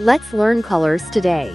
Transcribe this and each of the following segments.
Let's learn colors today.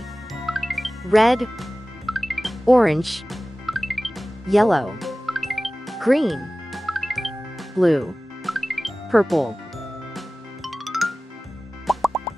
Red, orange, yellow, green, blue, purple.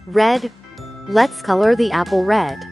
Red. Let's color the apple red.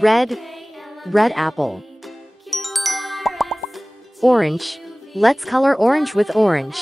Red. Red apple. Orange. Let's color orange with orange.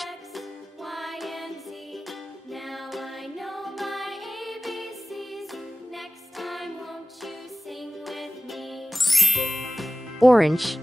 Orange.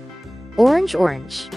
Orange orange.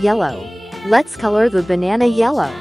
Yellow. Let's color the banana yellow.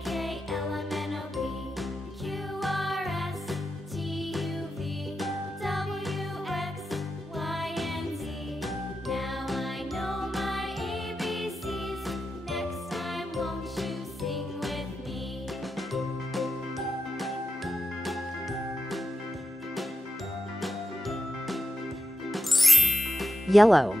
Yellow.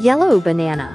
Yellow banana.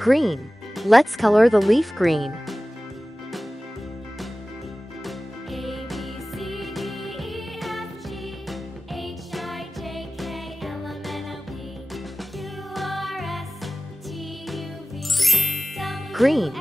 Green. Let's color the leaf green. Green.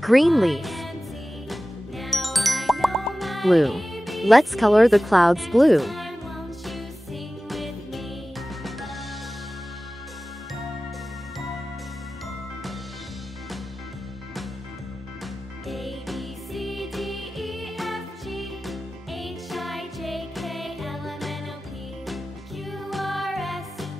Green leaf. Blue. Let's color the clouds blue.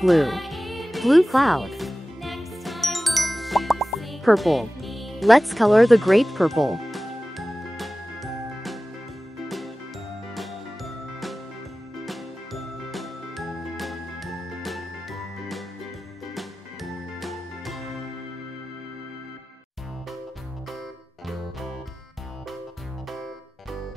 Blue. Blue cloud. Purple. Let's color the grape purple.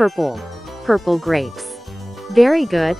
Purple. Purple grapes. Very good.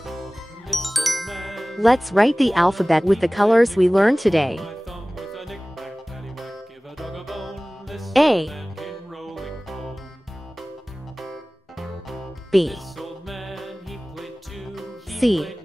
Let's write the alphabet with the colors we learned today. A B C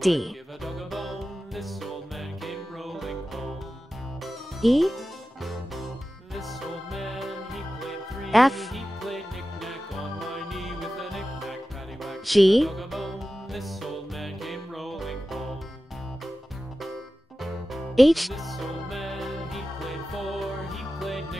D E F. G. H.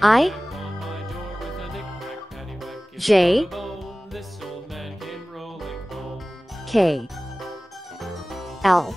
I. J. K. L.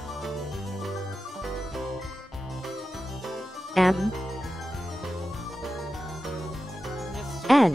M N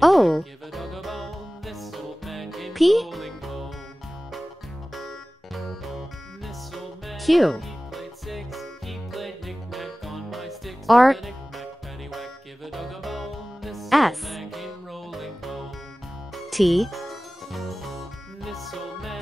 O oh. P. Q. R. S. T.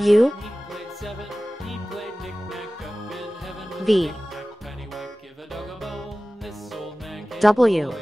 U. V W.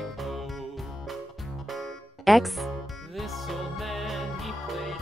X.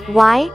Y.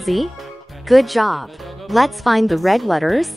Z. Good job. Let's find the red letters.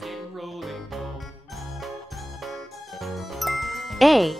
A.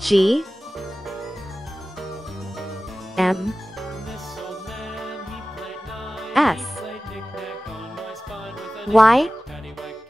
G. M. S. Y.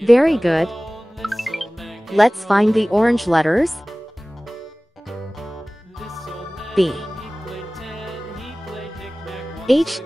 Very good. Let's find the orange letters. B. H.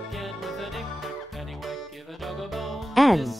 N.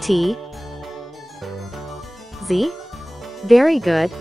T. Z. Very good.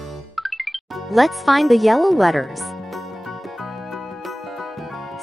Let's find the yellow letters.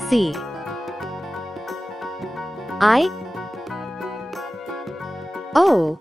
C. I. O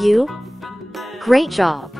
U Great job.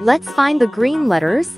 Let's find the green letters.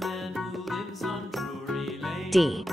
D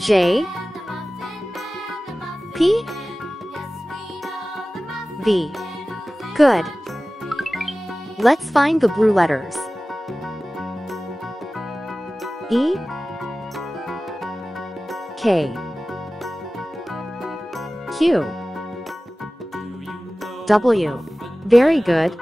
J P V Good. Let's find the blue letters. E K Q W Very good.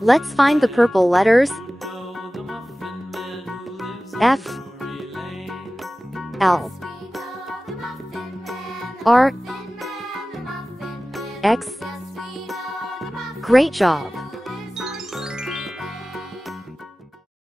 Let's find the purple letters. F L R X Great job.